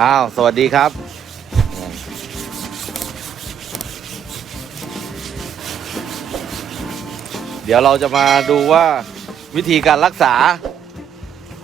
อ้าว สวัสดีครับ เดี๋ยวเราจะมาดูว่าวิธีการรักษา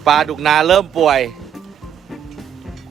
ปลาดุกนาเริ่มป่วย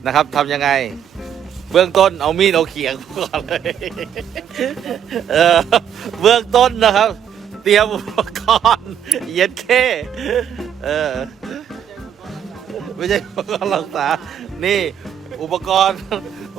นะครับทำยังไง เบื้องต้นเอามีดเอาเขียงก่อนเลยเออเบื้องต้นนะครับ เตรียมอุปกรณ์เย็ดเข้เออไม่ใช่อุปกรณ์รักษานี่ อุปกรณ์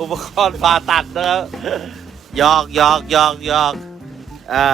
อุปกรณ์ผ่าตัดนะครับยอกยอกยอกยอกอ่า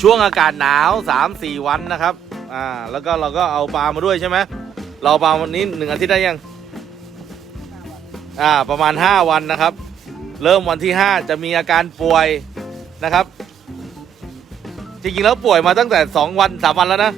ช่วงอากาศหนาวสามสี่วันนะครับ อ่า แล้วก็เราก็เอาปลามาด้วยใช่ไหม เราเอาปลาวันนี้หนึ่งอาทิตย์ได้ยัง อ่า ประมาณห้าวันนะครับ เริ่มวันที่ห้าจะมีอาการป่วยนะครับ จริงๆแล้วป่วยมาตั้งแต่สองวันสามวันแล้วนะ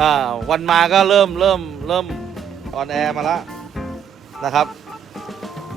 อ่าวันมาก็เริ่มเริ่มเริ่มออนแอร์มาแล้วนะครับ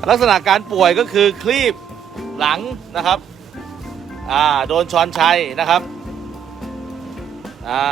ลักษณะการป่วยก็คือคลีบหลังนะครับอ่าโดนช้อนชัยนะครับอ่า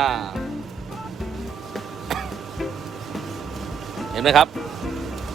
เห็นไหมครับ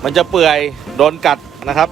มันจะเปื่อยโดนกัดนะครับ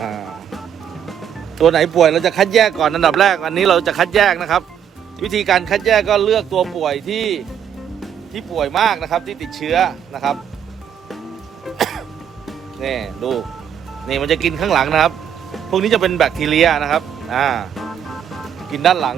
อ่าตัวไหนป่วยเราจะคัดแยกก่อนอันดับแรก อันนี้เราจะคัดแยกนะครับ วิธีการคัดแยกก็เลือกตัวป่วยที่ ที่ป่วยมากนะครับที่ติดเชื้อนะครับ นี่ดูนี่มันจะกินข้างหลังนะครับ พวกนี้จะเป็นแบคทีเรียนะครับ อ่า กินด้านหลัง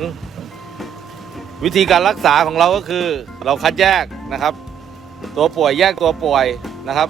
วิธีการรักษาของเราก็คือ เราคัดแยกนะครับ ตัวป่วยแยกตัวป่วยนะครับ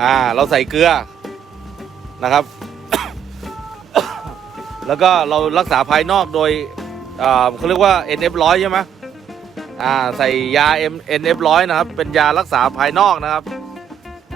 อ่า เราใส่เกลือนะครับ แล้วก็เรารักษาภายนอกโดยอ่าเขาเรียกว่า NF ร้อยใช่ไหม อ่าใส่ยา M NF ร้อยนะครับ เป็นยารักษาภายนอกนะครับ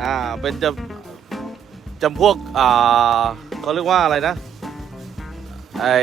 อ่าเป็นจะจำพวกอ่าเขาเรียกว่าอะไรนะไอ้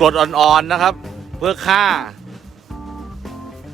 กรดอ่อนๆนะครับ เพื่อฆ่า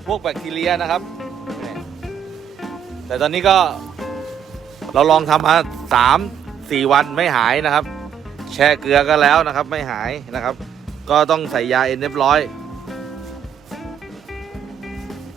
พวกแบคทีเรียนะครับ แต่ตอนนี้ก็เราลองทำมาสามสี่วันไม่หายนะครับ แช่เกลือก็แล้วนะครับ ไม่หายนะครับ ก็ต้องใส่ยาเอ็นเรียบร้อย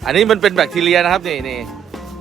อันนี้มันเป็นแบคทีเรียนะครับนี่นี่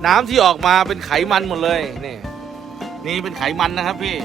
น้ำที่ออกมาเป็นไขมันหมดเลยนี่นี่เป็นไขมันนะครับพี่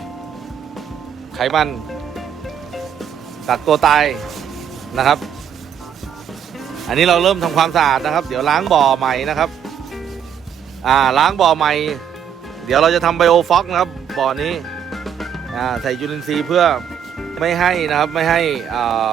ไขมันตัดตัวตายนะครับ อันนี้เราเริ่มทำความสะอาดนะครับ เดี๋ยวล้างบ่อใหม่นะครับ อ่าล้างบ่อใหม่ เดี๋ยวเราจะทำไบโอฟอกนะครับบ่อนี้อ่าใส่จุลินทรีย์เพื่อไม่ให้นะครับไม่ให้อ่า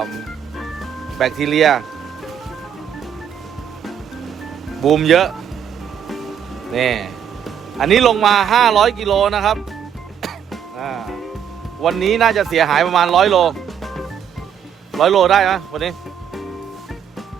แบคทีเรีย บูมเยอะนี่อันนี้ลงมา 500 กิโลนะครับวันนี้น่าจะเสียหายประมาณ 100 โล 100 โลได้ไหมวันนี้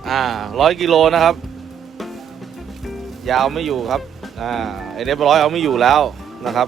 อ่า 100 กิโลนะครับ ยาวไม่อยู่ครับ อ่าไอเนฟร้อยเอาไม่อยู่แล้วนะครับ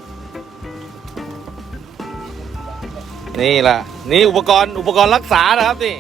นี่แหละนี่อุปกรณ์อุปกรณ์รักษานะครับนี่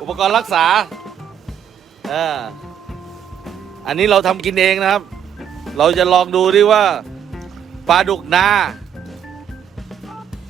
อุปกรณ์รักษาเออ อันนี้เราทำกินเองนะครับ เราจะลองดูดิว่าปลาดุกนา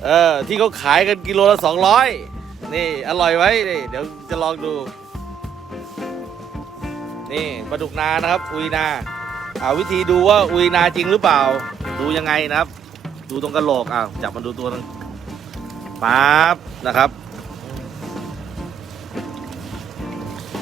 เออที่เขาขายกันกิโลละสองร้อยนี่อร่อยไว้นี่เดี๋ยวจะลองดู นี่ปลาดุกนานะครับ อุยนาเอาวิธีดูว่าอุยนาจริงหรือเปล่า ดูยังไงนะครับ ดูตรงกระโหลกอ่าจับมาดูตัวนึงปั๊บนะครับ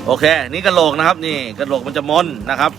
โอเค นี่กระโหลกนะครับ นี่กระโหลกมันจะมนนะครับ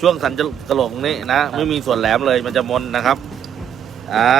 ช่วงสันจะกระโหลกตรงนี้นะไม่มีส่วนแหลมเลยมันจะมนนะครับ อ่า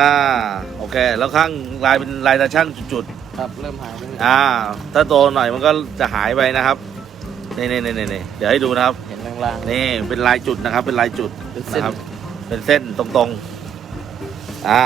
โอเค แล้วข้างลายเป็นลายตาช่างจุดครับเริ่มหายไปแล้วๆอ่า ถ้าโตหน่อยมันก็จะหายไปนะครับนี่นี่นี่นี่เดี๋ยวให้ดูนะครับ เห็นลางนี่เป็นลายจุดนะครับ เป็นลายจุดๆเป็นเส้น นะครับ เป็นเส้นตรงๆ อ่า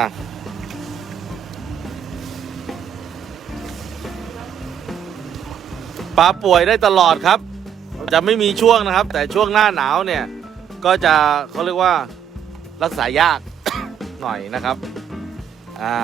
ปลาป่วยได้ตลอดครับ จะไม่มีช่วงนะครับ แต่ช่วงหน้าหนาวเนี่ย ก็จะเขาเรียกว่ารักษายาก หน่อยนะครับอ่า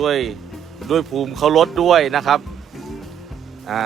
ด้วยด้วยภูมิเขาลดด้วยนะครับอ่า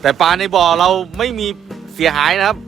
แต่ปลาในบ่อเราไม่มีเสียหายนะครับ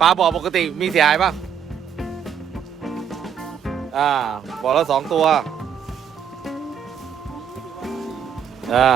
ปลาบ่อปกติมีเสียหายปะอ่าบ่อละสองตัว อ่า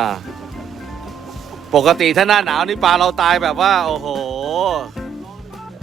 ปกติถ้าหน้าหนาวนี่ปลาเราตายแบบว่า โอ้โห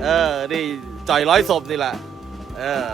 เออ นี่จ่อยร้อยศพนี่แหละ เออ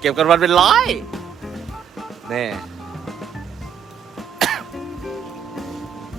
เก็บกันวันเป็นร้อยนี่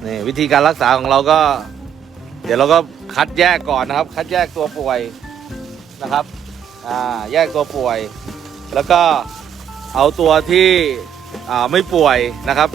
นี่วิธีการรักษาของเราก็ เดี๋ยวเราก็คัดแยกก่อนนะครับ คัดแยกตัวป่วยนะครับ อ่า แยกตัวป่วย แล้วก็เอาตัวที่ ไม่ป่วยนะครับ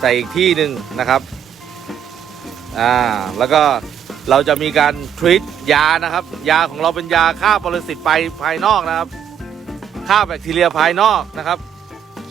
ใส่อีกที่หนึ่งนะครับอ่าแล้วก็เราจะมีการทรีตยานะครับ ยาของเราเป็นยาฆ่าปรสิตไปภายนอกนะครับฆ่าแบคทีเรียภายนอกนะครับ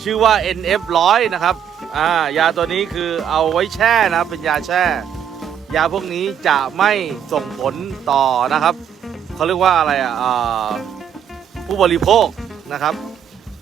ชื่อว่า NF100 นะครับอ่ายาตัวนี้คือเอาไว้แช่นะครับ เป็นยาแช่ ยาพวกนี้จะไม่ส่งผลต่อนะครับเขาเรียกว่าอะไรอะอ่าผู้บริโภคนะครับ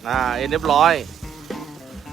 อ่า NF100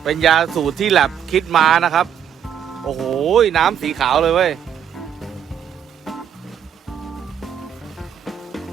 เป็นยาสูตรที่แลบคิดมานะครับ โอ้โห น้ำสีขาวเลยเว้ย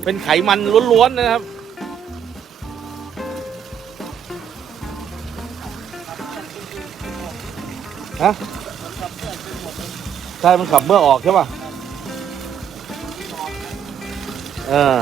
เป็นไขมันล้วนๆนะครับ ฮะ ใช่ มันขับเมื่อออกใช่ป่ะ เออ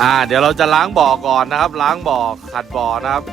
อ่า เดี๋ยวเราจะล้างบ่อก่อนนะครับ ล้างบ่อขัดบ่อนะครับ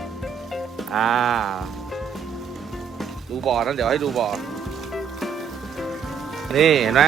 อ่า ดูบ่อนั้นเดี๋ยวให้ดูบ่อ นี่เห็นไหม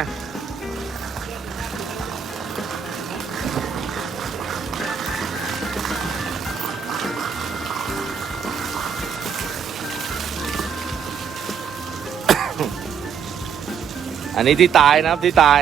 อันนี้ที่ตายนะครับที่ตาย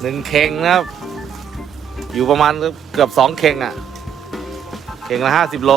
หนึ่งเข่งนะครับ อยู่ประมาณเกือบสองเข่งอะ เข่งละห้าสิบโล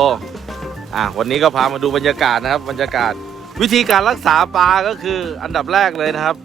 อะวันนี้ก็พามาดูบรรยากาศนะครับ บรรยากาศ วิธีการรักษาปลาก็คืออันดับแรกเลยนะครับ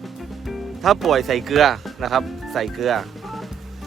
ถ้าป่วยใส่เกลือนะครับ ใส่เกลือ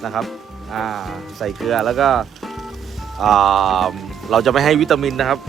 นะครับ อ่าใส่เกลือแล้วก็อ่าเราจะไม่ให้วิตามินนะครับ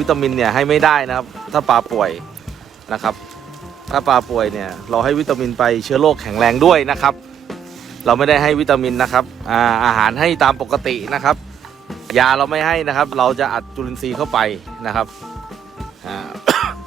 วิตามินเนี่ยให้ไม่ได้นะครับ ถ้าปลาป่วยนะครับ ถ้าปลาป่วยเนี่ยเราให้วิตามินไปเชื้อโรคแข็งแรงด้วยนะครับ เราไม่ได้ให้วิตามินนะครับอาอาหารให้ตามปกตินะครับ ยาเราไม่ให้นะครับ เราจะอัดจุลินทรีย์เข้าไปนะครับ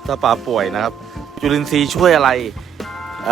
ถ้าปลาป่วยนะครับ จุลินทรีย์ช่วยอะไรเ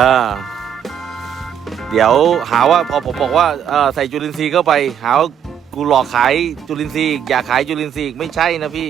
เดี๋ยวหาว่าพอผมบอกว่าใส่จุลินทรีย์เข้าไป หาว่ากูหลอกขายจุลินทรีย์อีกอยาขายจุลินทรีย์ไม่ใช่นะพี่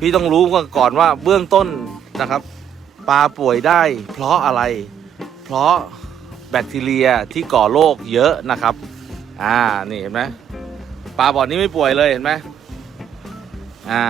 พี่ต้องรู้ก่อนว่าเบื้องต้นนะครับปลาป่วยได้ เพราะอะไร เพราะ แบคทีเรียที่ก่อโรคเยอะนะครับ อ่า นี่เห็นไหมปลาบ่อนี้ไม่ป่วยเลยเห็นไหมอ่า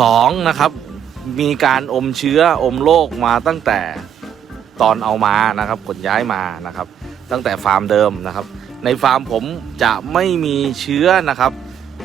สองนะครับ มีการอมเชื้ออมโรคมาตั้งแต่ตอนเอามานะครับขนย้ายมานะครับ ตั้งแต่ฟาร์มเดิมนะครับ ในฟาร์มผมจะไม่มีเชื้อนะครับ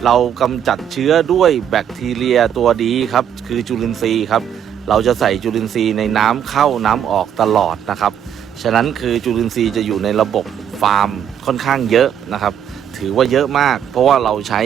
เรากำจัดเชื้อด้วยแบคทีเรียตัวดีครับ คือจุลินทรีย์ครับ เราจะใส่จุลินทรีย์ในน้ำเข้าน้ำออกตลอดนะครับ ฉะนั้นคือจุลินทรีย์จะอยู่ในระบบฟาร์มค่อนข้างเยอะนะครับ ถือว่าเยอะมาก เพราะว่าเราใช้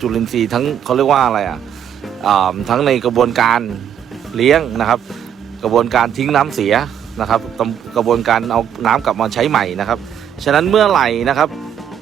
จุลินทรีย์ทั้งเขาเรียกว่าอะไรอะทั้งในกระบวนการเลี้ยงนะครับ กระบวนการทิ้งน้ำเสียนะครับกระกระบวนการเอาน้ำกลับมาใช้ใหม่นะครับ ฉะนั้นเมื่อไหร่นะครับ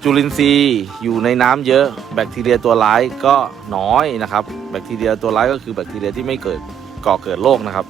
จุลินทรีย์อยู่ในน้ำเยอะแบคทีเรียตัวร้ายก็น้อยนะครับ แบคทีเรียตัวร้ายก็คือแบคทีเรียที่ไม่เกิด ก่อเกิดโรคนะครับ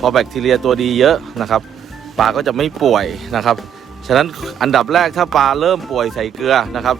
พอแบคทีเรียตัวดีเยอะนะครับปลาก็จะไม่ป่วยนะครับ ฉะนั้นอันดับแรกถ้าปลาเริ่มป่วยใส่เกลือนะครับ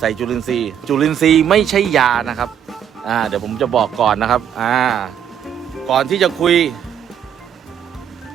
ใส่จุลินทรีย์ จุลินทรีย์ไม่ใช่ยานะครับอ่าเดี๋ยวผมจะบอกก่อนนะครับอ่าก่อนที่จะคุย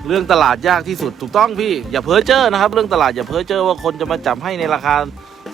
เรื่องตลาดยากที่สุดถูกต้องพี่อย่าเพ้อเจ้อนะครับ เรื่องตลาดอย่าเพ้อเจ้อว่าคนจะมาจับให้ในราคา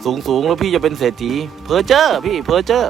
สูงสูงๆแล้วพี่จะเป็นเศรษฐีเพ้อเจ้อพี่เพ้อเจ้อ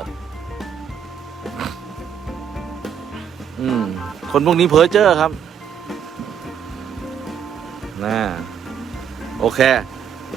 คนพวกนี้เพ้อเจ้อครับนะโอเค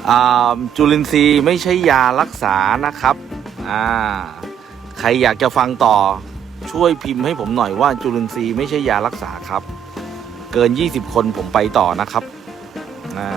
อ่าจุลินทรีย์ไม่ใช่ยารักษานะครับอ่าใครอยากจะฟังต่อช่วยพิมพ์ให้ผมหน่อยว่าจุลินทรีย์ไม่ใช่ยารักษาครับ เกิน 20 คนผมไปต่อนะครับอ่า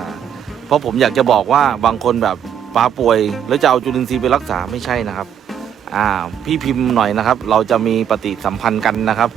เพราะผมอยากจะบอกว่าบางคนแบบปลาป่วย แล้วจะเอาจุลินทรีย์ไปรักษาไม่ใช่นะครับอ่าพี่พิมพ์หน่อยนะครับ เราจะมีปฏิสัมพันธ์กันนะครับ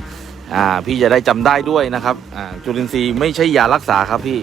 อ่าพี่จะได้จำได้ด้วยนะครับอ่าจุลินทรีย์ไม่ใช่ยารักษาครับพี่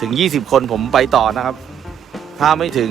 ถึง 20 คนผมไปต่อนะครับ ถ้าไม่ถึง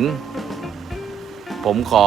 ผมขอ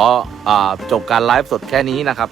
อาจบการไลฟ์สดแค่นี้นะครับ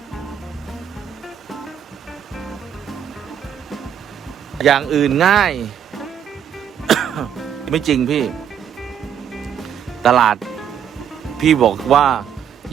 อย่างอื่นง่าย ไม่จริงพี่ ตลาดพี่บอกว่า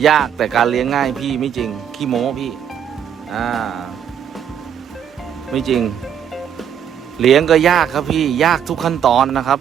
ยากแต่การเลี้ยงง่ายพี่ไม่จริง ขี้โม้พี่ อ่า ไม่จริง เลี้ยงก็ยากครับพี่ยากทุกขั้นตอนนะครับ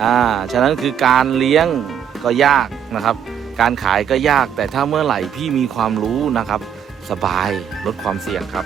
อ่าฉะนั้นคือการเลี้ยงก็ยากนะครับ การขายก็ยากแต่ถ้าเมื่อไหร่พี่มีความรู้นะครับ สบายลดความเสี่ยงครับ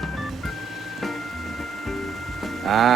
อ่า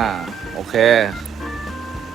โอเค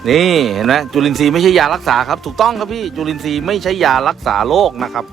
นี่เห็นไหมจุลินทรีย์ไม่ใช่ยารักษาครับ ถูกต้องครับพี่จุลินทรีย์ไม่ใช่ยารักษาโรคนะครับ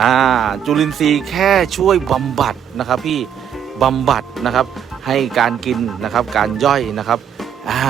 อ่าจุลินทรีย์แค่ช่วยบำบัดนะครับพี่บำบัดนะครับ ให้การกินนะครับการย่อยนะครับอ่า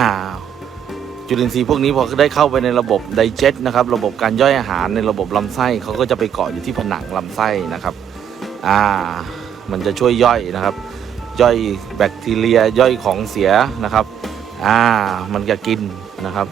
จุลินทรีย์พวกนี้พอได้เข้าไปในระบบไดเจตนะครับระบบการย่อยอาหารในระบบลำไส้เขาก็จะไปเกาะอยู่ที่ผนังลำไส้นะครับอ่ามันจะช่วยย่อยนะครับ ย่อยแบคทีเรียย่อยของเสียนะครับอ่ามันจะกินนะครับ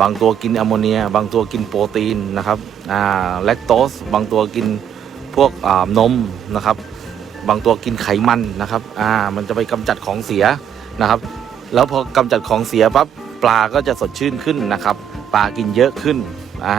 บางตัวกินแอมโมเนีย บางตัวกินโปรตีนนะครับอ่าแลคโตสบางตัวกินพวกนมนะครับ บางตัวกินไขมันนะครับ อ่า มันจะไปกำจัดของเสียนะครับ แล้วพอกำจัดของเสียปั๊บปลาก็จะสดชื่นขึ้นนะครับ ปลากินเยอะขึ้น อ่า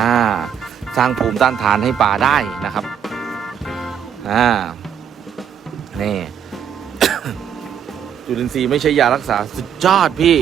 สร้างภูมิต้านทานให้ปลาได้นะครับ อ่า นี่ จุลินทรีย์ไม่ใช่ยารักษาสุดยอดพี่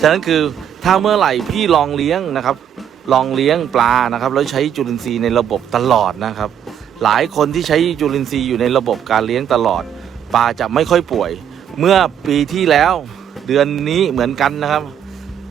ฉะนั้นคือถ้าเมื่อไหร่พี่ลองเลี้ยงนะครับ ลองเลี้ยงปลานะครับ แล้วใช้จุลินทรีย์ในระบบตลอดนะครับ หลายคนที่ใช้จุลินทรีย์อยู่ในระบบการเลี้ยงตลอด ปลาจะไม่ค่อยป่วย เมื่อปีที่แล้วเดือนนี้เหมือนกันนะครับ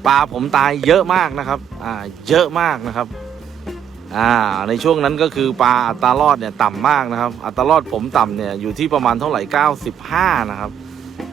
ปลาผมตายเยอะมากนะครับอ่าเยอะมากนะครับอ่าในช่วงนั้นก็คือปลาอัตรารอดเนี่ยต่ำมากนะครับ อัตรารอดผมต่ำเนี่ยอยู่ที่ประมาณเท่าไหร่ 95 นะครับ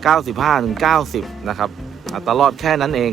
95ถึง90 นะครับ อัตรารอดแค่นั้นเอง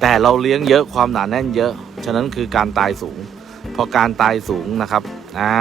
แต่เราเลี้ยงเยอะความหนาแน่นเยอะ ฉะนั้นคือการตายสูง พอการตายสูงนะครับอ่า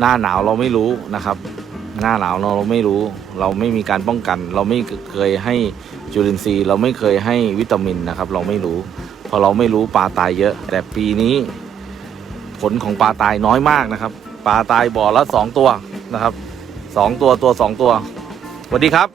หน้าหนาวเราไม่รู้นะครับ หน้าหนาวเราไม่รู้ เราไม่มีการป้องกัน เราไม่เคยให้จุลินทรีย์ เราไม่เคยให้วิตามินนะครับ เราไม่รู้ พอเราไม่รู้ปลาตายเยอะ แต่ปีนี้ผลของปลาตายน้อยมากนะครับ ปลาตายบ่อละสองตัวนะครับสองตัวตัวสองตัวสวัสดีครับ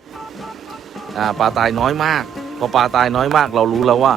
ปลาตายน้อยมาก พอปลาตายน้อยมาก เรารู้แล้วว่า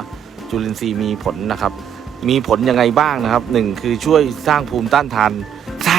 จุลินทรีย์มีผลนะครับ มีผลยังไงบ้างนะครับหนึ่งคือช่วยสร้างภูมิต้านทาน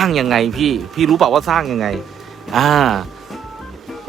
างยังไงพี่ พี่รู้เปล่าว่าสร้างยังไง อ่า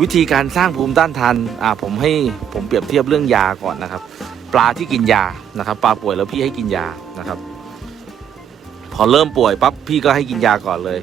วิธีการสร้างภูมิต้านทานอ่าผมให้ผมเปรียบเทียบเรื่องยาก่อนนะครับ ปลาที่กินยานะครับปลาป่วยแล้วพี่ให้กินยานะครับ พอเริ่มป่วยปั๊บพี่ก็ให้กินยาก่อนเลย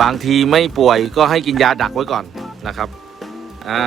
บางทีไม่ป่วยก็ให้กินยาดักไว้ก่อนนะครับ อ่า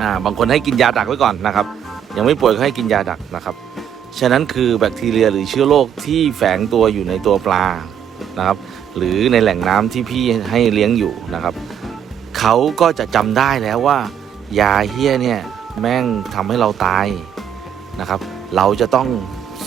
อ่าบางคนให้กินยาดักไว้ก่อนนะครับ ยังไม่ป่วยก็ให้กินยาดักนะครับ ฉะนั้นคือแบคทีเรียหรือเชื้อโรคที่แฝงตัวอยู่ในตัวปลานะครับหรือในแหล่งน้ำที่พี่ให้เลี้ยงอยู่นะครับเขาก็จะจำได้แล้วว่ายาเฮี้ยเนี่ยแม่งทำให้เราตายนะครับ เราจะต้อง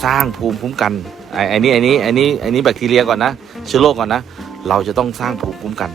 สร้างภูมิคุ้มกันไอ้ไอ้นี่ไอ้นี่ไอ้นี่ไอ้นี่แบคทีเรียก่อนนะเชื้อโรคก่อนนะเราจะต้องสร้างภูมิคุ้มกัน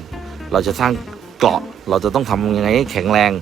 เราจะสร้างเกราะเราจะต้องทำยังไงให้แข็งแรง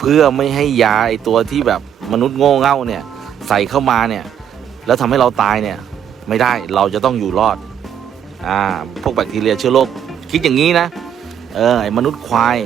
เพื่อไม่ให้ยาไอตัวที่แบบมนุษย์โง่เง่าเนี่ยใส่เข้ามาเนี่ย แล้วทำให้เราตายเนี่ยไม่ได้เราจะต้องอยู่รอดอ่าพวกแบคทีเรียเชื้อโรคคิดอย่างนี้นะเออไอมนุษย์ควาย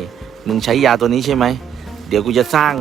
มึงใช้ยาตัวนี้ใช่ไหมเดี๋ยวกูจะสร้าง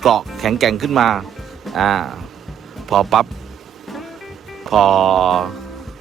เกราะแข็งแกร่งขึ้นมาอ่าพอปั๊บพอ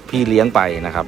พี่เลี้ยงไปนะครับ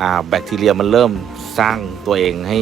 อ่าแบคทีเรียมันเริ่มสร้างตัวเองให้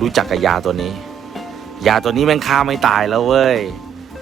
รู้จักกับยาตัวนี้ ยาตัวนี้แม่งฆ่าไม่ตายแล้วเว้ย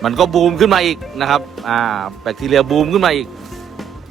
มันก็บูมขึ้นมาอีกนะครับ อ่า แบคทีเรียบูมขึ้นมาอีก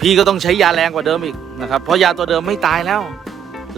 พี่ก็ต้องใช้ยาแรงกว่าเดิมอีกนะครับ เพราะยาตัวเดิมไม่ตายแล้ว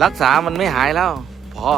รักษามันไม่หายแล้ว เพราะ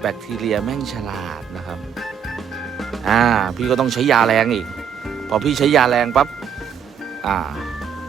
แบคทีเรียแม่งฉลาดนะครับ อ่า พี่ก็ต้องใช้ยาแรงอีก พอพี่ใช้ยาแรงปั๊บ อ่า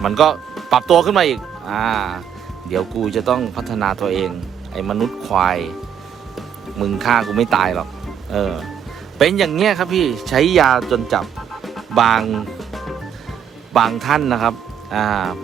มันก็ปรับตัวขึ้นมาอีก อ่า เดี๋ยวกูจะต้องพัฒนาตัวเอง ไอ้มนุษย์ควาย มึงฆ่ากูไม่ตายหรอก เออ เป็นอย่างเงี้ยครับพี่ใช้ยาจนจับบางบางท่านนะครับ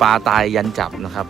ปลาตายยันจับนะครับ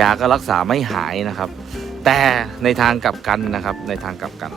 ยาก็รักษาไม่หายนะครับ แต่ในทางกลับกันนะครับในทางกลับกัน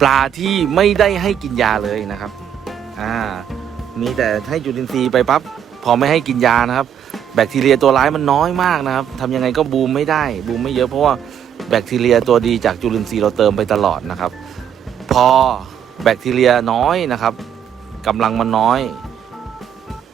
ปลาที่ไม่ได้ให้กินยาเลยนะครับมีแต่ให้จุลินทรีย์ไปปั๊บพอไม่ให้กินยานะครับ แบคทีเรียตัวร้ายมันน้อยมากนะครับทำยังไงก็บูมไม่ได้บูมไม่เยอะเพราะว่า แบคทีเรียตัวดีจากจุลินทรีย์เราเติมไปตลอดนะครับ พอแบคทีเรียน้อยนะครับกำลังมันน้อย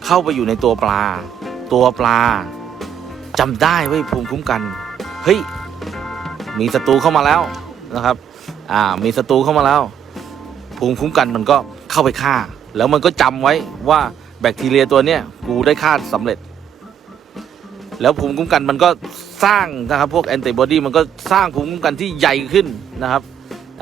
เข้าไปอยู่ในตัวปลา ตัวปลาจำได้เว้ยภูมิคุ้มกันเฮ้ยมีศัตรูเข้ามาแล้วนะครับ อ่า มีศัตรูเข้ามาแล้ว ภูมิคุ้มกันมันก็เข้าไปฆ่า แล้วมันก็จำไว้ว่าแบคทีเรียตัวเนี้ยกูได้ฆ่าสำเร็จ แล้วภูมิคุ้มกันมันก็ สร้างนะครับพวกแอนติบอดีมันก็สร้างภูมิคุ้มกันที่ใหญ่ขึ้นนะครับ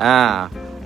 อ่า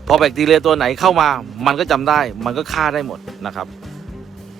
พอแบคทีเรียตัวไหนเข้ามา มันก็จำได้ มันก็ฆ่าได้หมดนะครับ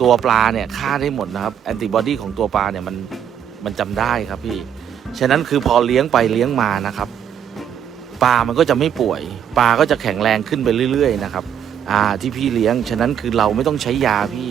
ตัวปลาเนี่ยฆ่าได้หมดนะครับแอนติบอดีของตัวปลาเนี่ยมันมันจำได้ครับพี่ ฉะนั้นคือพอเลี้ยงไปเลี้ยงมานะครับ ปลามันก็จะไม่ป่วย ปลาก็จะแข็งแรงขึ้นไปเรื่อยๆนะครับอ่าที่พี่เลี้ยง ฉะนั้นคือเราไม่ต้องใช้ยาพี่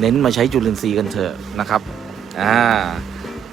เน้นมาใช้จุลินทรีย์กันเถอะนะครับอ่า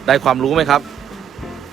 ได้ความรู้ไหมครับ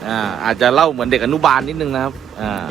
อ่าอาจจะเล่าเหมือนเด็กอนุบาลนิดนึงนะครับ อ่า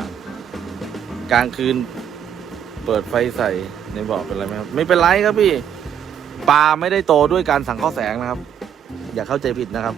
กลางคืน เปิดไฟใส่ในบ่อเป็นไรไหมครับไม่เป็นไรครับพี่ปลาไม่ได้โตด้วยการสังเคราะห์แสงนะครับ อย่าเข้าใจผิดนะครับ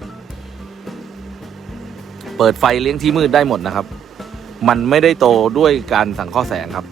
เปิดไฟเลี้ยงที่มืดได้หมดนะครับ มันไม่ได้โตด้วยการสังเคราะห์แสงครับ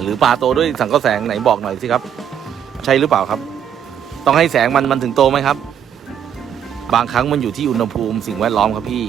หรือปลาโตด้วยสังเคราะห์แสงไหนบอกหน่อยสิครับ ใช่หรือเปล่าครับ ต้องให้แสงมันมันถึงโตไหมครับ บางครั้งมันอยู่ที่อุณหภูมิสิ่งแวดล้อมครับพี่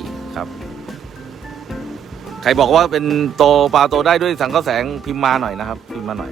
ใครบอกว่าเป็นโตปลาโตได้ด้วยสังเคราะห์แสงพิมพ์มาหน่อยนะครับ พิมพ์มาหน่อย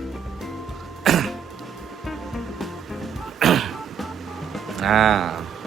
อ่า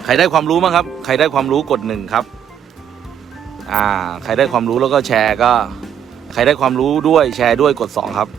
ใครได้ความรู้มั้งครับ ใครได้ความรู้กดหนึ่งครับ อ่า ใครได้ความรู้แล้วก็แชร์ก็ ใครได้ความรู้ด้วยแชร์ด้วยกดสองครับ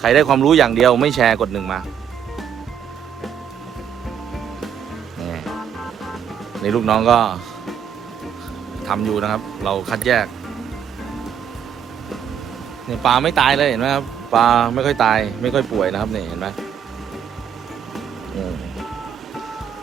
ใครได้ความรู้อย่างเดียวไม่แชร์กดหนึ่งมานี่ในลูกน้องก็ ทำอยู่นะครับ เราคัดแยกเนี่ยปลาไม่ตายเลยเห็นไหมครับปลาไม่ค่อยตาย ไม่ค่อยป่วยนะครับเนี่ยเห็นไหมอืม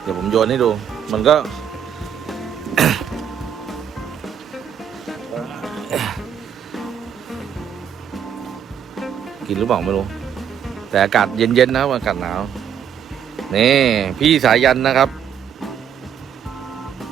เดี๋ยวผมโยนให้ดู มันก็กินหรือเปล่าไม่รู้ แต่อากาศเย็นๆนะครับอากาศหนาว นี่ พี่สายันนะครับ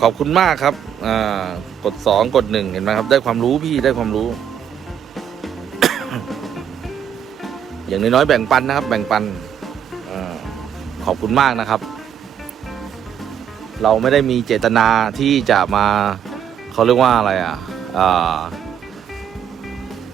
ขอบคุณมากครับ อ่า กดสองกดหนึ่งเห็นไหมครับ ได้ความรู้พี่ได้ความรู้ อย่างน้อยๆแบ่งปันนะครับ แบ่งปันอาขอบคุณมากนะครับ เราไม่ได้มีเจตนาที่จะมาเขาเรียกว่าอะไรอะอ่า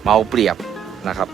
เมาเปรียบนะครับ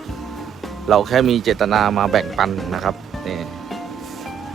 เราแค่มีเจตนามาแบ่งปันนะครับนี่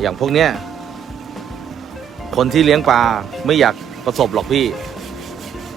อย่างพวกเนี้ยคนที่เลี้ยงปลาไม่อยาก ประสบหรอกพี่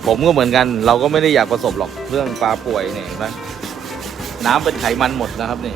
ผมก็เหมือนกัน เราก็ไม่ได้อยากประสบหรอกเรื่องปลาป่วยเนี่ยนไหมน้ำเป็นไขมันหมดนะครับนี่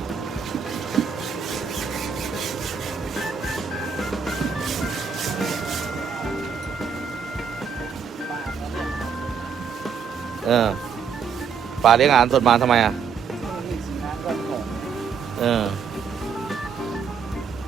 เออปลาเลี้ยงอาหารสดมาทำไมอะเออ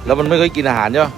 แล้วมันไม่ค่อยกินอาหารใช่ปะ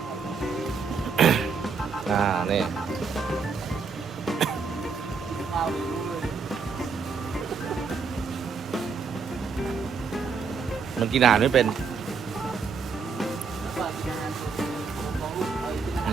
อ่า นี่ มันกินอาหารไม่เป็น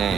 นี่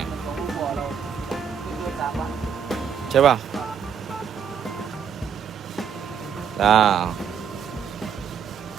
ใช่ป่ะอ่า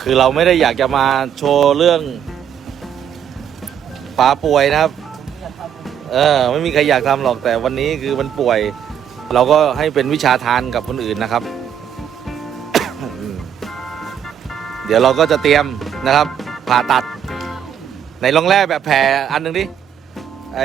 คือเราไม่ได้อยากจะมาโชว์เรื่องปลาป่วยนะครับ เออ ไม่มีใครอยากทำหรอกแต่วันนี้คือมันป่วย เราก็ให้เป็นวิชาทานกับคนอื่นนะครับ เดี๋ยวเราก็จะเตรียมนะครับ ผ่าตัด ในลองแรกแบบแผลอันหนึ่งดิ ไอ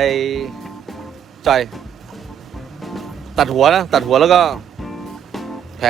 จอย ตัดหัวนะ ตัดหัวแล้วก็ แผล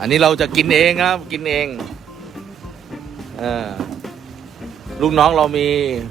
อันนี้เราจะกินเองครับ กินเองออลูกน้องเรามี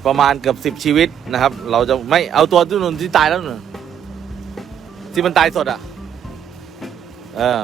ประมาณเกือบสิบชีวิตนะครับ เราจะไม่เอาตัวที่นุ่นที่ตายแล้วหนึ่งที่มันตายสดอะ เออ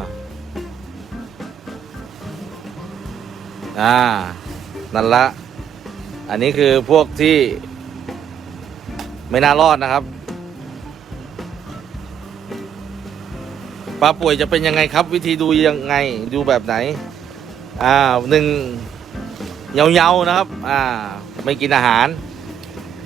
อ่า นั่นละ อันนี้คือพวกที่ไม่น่ารอดนะครับ ปลาป่วยจะเป็นยังไงครับ วิธีดูยังไง ดูแบบไหน อ่าหนึ่งเยาๆนะครับ อ่า ไม่กินอาหาร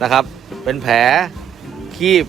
นะครับ เป็นแผล คีบ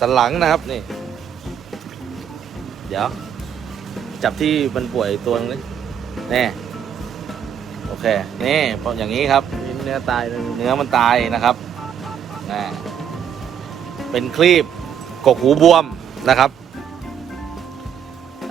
สันหลังนะครับนี่ เดี๋ยว จับที่มันป่วยตัวนึงแน่ โอเค นี่เพราะอย่างนี้ครับ มีเนื้อตายเลยเนื้อมันตายนะครับนะเป็นคลีบกกหูบวมนะครับ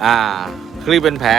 อ่า คลีบเป็นแผล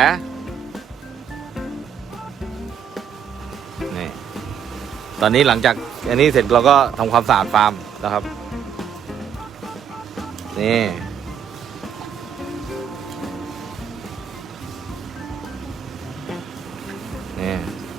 นี่ ตอนนี้หลังจากอันนี้เสร็จเราก็ทำความสะอาดฟาร์มนะครับ นี่นี่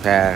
แพร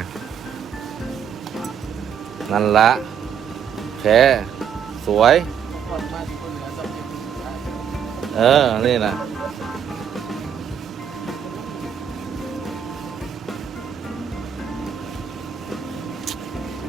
นั่นละโอเค สวย เอเร็จได้เอนี่นะ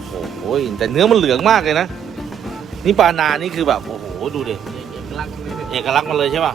โอ้โหแต่เนื้อมันเหลืองมากเลยนะ นี่ปลานานี่คือแบบ โอ้โห ดูดิเอกลักษณ์เอกลักษณ์มันเลยใช่ป่ะ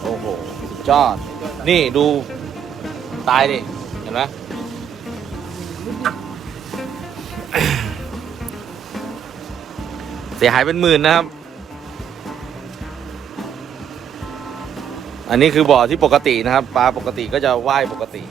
โอ้โห สุดยอด นี่ดู ตายดิ นไหมเสียหายเป็นหมื่นนะครับ อันนี้คือบ่อที่ปกตินะครับ ปลาปกติก็จะว่ายปกติ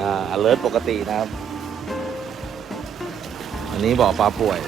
อ่า alert ปกตินะครับ อันนี้บ่อปลาป่วย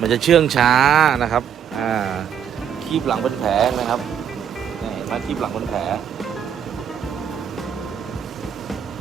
มันจะเชื่องช้านะครับ อ่า คีบหลังเป็นแผลนะครับ มาคีบหลังเป็นแผล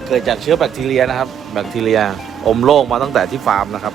เกิดจากเชื้อแบคทีเรียนะครับ แบคทีเรียอมโรคมาตั้งแต่ที่ฟาร์มนะครับ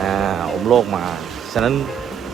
อ่าอมโรคมา ฉะนั้น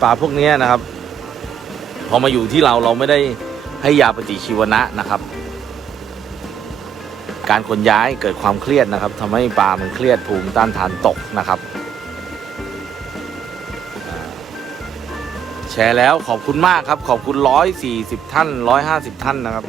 ปลาพวกนี้นะครับ พอมาอยู่ที่เราเราไม่ได้ให้ยาปฏิชีวนะนะครับ การขนย้ายเกิดความเครียดนะครับทำให้ปลามันเครียดภูมิต้านทานตกนะครับ แชร์แล้วขอบคุณมากครับ ขอบคุณ 140 ท่าน 150 ท่านนะครับ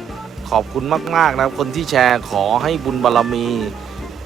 ขอบคุณมาก ๆ นะครับ คนที่แชร์ขอให้บุญบารรมี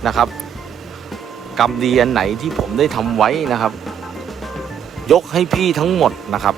นะครับ กรรมดีอันไหนที่ผมได้ทำไว้นะครับ ยกให้พี่ทั้งหมดนะครับ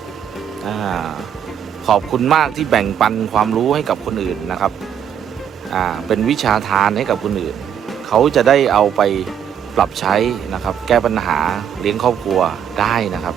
อขอบคุณมากที่แบ่งปันความรู้ให้กับคนอื่นนะครับเป็นวิชาทานให้กับคนอื่น เขาจะได้เอาไปปรับใช้นะครับ แก้ปัญหาเลี้ยงครอบครัวได้นะครับ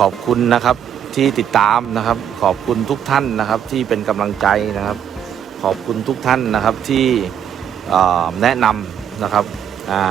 ขอบคุณนะครับที่ติดตามนะครับ ขอบคุณทุกท่านนะครับที่เป็นกำลังใจนะครับ ขอบคุณทุกท่านนะครับที่แนะนำนะครับอ่า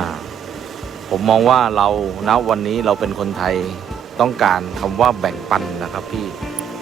ผมมองว่าเราณวันนี้เราเป็นคนไทยต้องการคำว่าแบ่งปันนะครับ พี่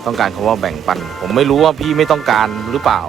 ต้องการคำว่าแบ่งปัน ผมไม่รู้ว่าพี่ไม่ต้องการหรือเปล่า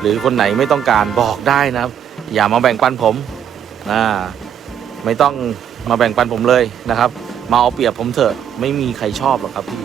หรือคนไหนไม่ต้องการบอกได้นะครับ อย่ามาแบ่งปันผมอ่าไม่ต้องมาแบ่งปันผมเลยนะครับ มาเอาเปรียบผมเถอะ ไม่มีใครชอบหรอกครับพี่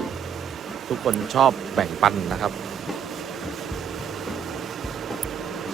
ทุกคนชอบแบ่งปันนะครับ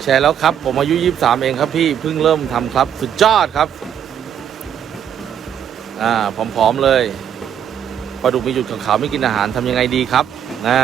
แชร์แล้วครับ ผมอายุ23เองครับพี่เพิ่งเริ่มทำครับ สุดยอดครับ อ่าผอมๆเลยปลาดุกมีจุดขาวๆไม่กินอาหารทำยังไงดีครับอ่า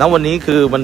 ณวันนี้คือมัน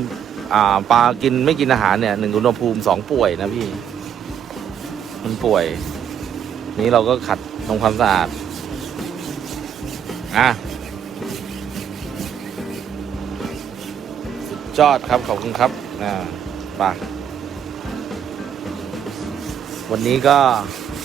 อ่าปลากินไม่กินอาหารเนี่ยหนึ่งอุณหภูมิสองป่วยนะพี่ มันป่วย นี้เราก็ขัดทำความสะอาด อะสุดยอดครับ ขอบคุณครับ อ่าไปวันนี้ก็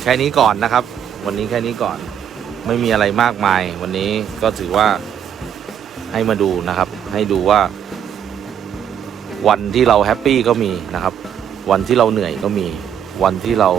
แค่นี้ก่อนนะครับ วันนี้แค่นี้ก่อน ไม่มีอะไรมากมาย วันนี้ก็ถือว่าให้มาดูนะครับ ให้ดูว่า วันที่เราแฮปปี้ก็มีนะครับ วันที่เราเหนื่อยก็มี วันที่เรา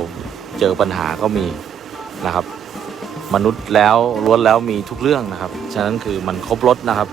เจอปัญหาก็มีนะครับ มนุษย์แล้วล้วนแล้วมีทุกเรื่องนะครับ ฉะนั้นคือมันครบรถนะครับ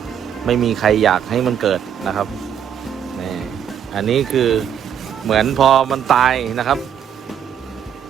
ไม่มีใครอยากให้มันเกิดนะครับนี่อันนี้คือเหมือนพอมันตายนะครับ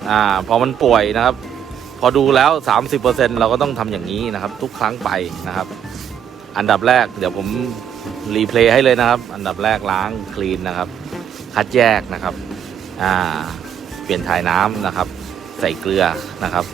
อ่าพอมันป่วยนะครับ พอดูแล้ว 30%เราก็ต้องทำอย่างนี้นะครับ ทุกครั้งไปนะครับ อันดับแรกเดี๋ยวผมรีเพลย์ให้เลยนะครับ อันดับแรกล้างคลีนนะครับ คัดแยกนะครับอ่าเปลี่ยนถ่ายน้ำนะครับ ใส่เกลือนะครับ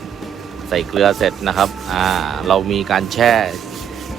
ใส่เกลือเสร็จนะครับอ่าเรามีการแช่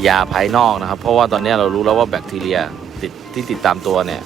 ยาภายนอกนะครับ เพราะว่าตอนนี้เรารู้แล้วว่าแบคทีเรียติดที่ติดตามตัวเนี่ย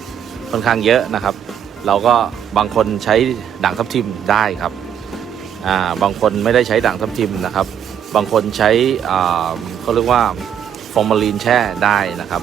ค่อนข้างเยอะนะครับ เราก็บางคนใช้ด่างทับทิมได้ครับอ่าบางคนไม่ได้ใช้ด่างทับทิมนะครับ บางคนใช้อ่าเขาเรียกว่าฟอร์มาลีนแช่ได้นะครับ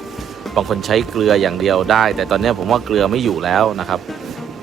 บางคนใช้เกลืออย่างเดียวได้ แต่ตอนนี้ผมว่าเกลือไม่อยู่แล้วนะครับ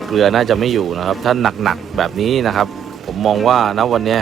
เกลือน่าจะไม่อยู่นะครับ ถ้าหนักๆแบบนี้นะครับ ผมมองว่าณวันเนี้ย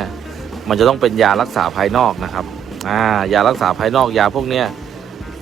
มันจะต้องเป็นยารักษาภายนอกนะครับอ่ายารักษาภายนอกยาพวกเนี้ย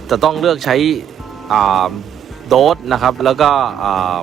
จะต้องเลือกใช้อ่าโดสนะครับ แล้วก็อ่า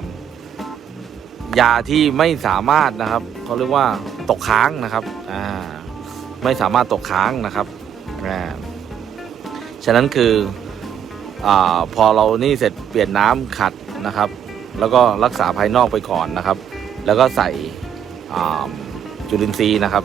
ยาที่ไม่สามารถนะครับเขาเรียกว่าตกค้างนะครับอ่าไม่สามารถตกค้างนะครับอ่าฉะนั้นคืออพอเรานี่เสร็จเปลี่ยนน้ำขัดนะครับ แล้วก็รักษาภายนอกไปก่อนนะครับ แล้วก็ใส่จุลินทรีย์นะครับ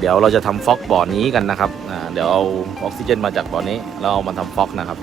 เดี๋ยวเราจะทำฟอกบ่อนี้กันนะครับอ่าเดี๋ยวเอาออกซิเจนมาจากบ่อนี้แล้วเอามาทำฟอกนะครับ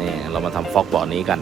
นี่เรามาทำฟอกบ่อนี้กัน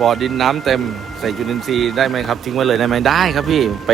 บ่อดินน้ำเต็มใส่จุลินทรีย์ได้ไหมครับทิ้งไว้เลยได้ไหมได้ครับพี่ไป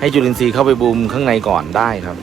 ให้จุลินทรีย์เข้าไปบูมข้างในก่อนได้ครับ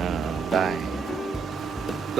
อ่าได้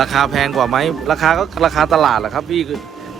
ราคาแพงกว่าไหมราคาก็ราคาตลาดแหละครับพี่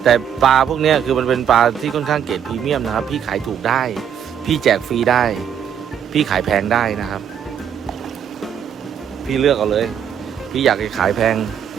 แต่ปลาพวกนี้คือมันเป็นปลาที่ค่อนข้างเกรดพรีเมียมนะครับ พี่ขายถูกได้ พี่แจกฟรีได้ พี่ขายแพงได้นะครับ พี่เลือกเอาเลย พี่อยากจะขายแพง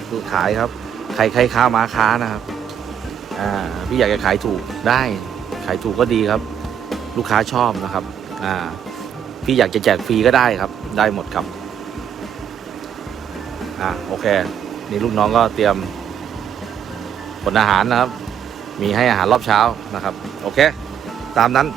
คือขายครับใครใครค้ามาค้านะครับอ่าพี่อยากจะขายถูกได้ ขายถูกก็ดีครับ ลูกค้าชอบนะครับอ่าพี่อยากจะแจกฟรีก็ได้ครับ ได้หมดครับอ่าโอเค นี่ลูกน้องก็เตรียมผลอาหารนะครับ มีให้อาหารรอบเช้านะครับ โอเค ตามนั้น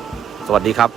สวัสดีครับ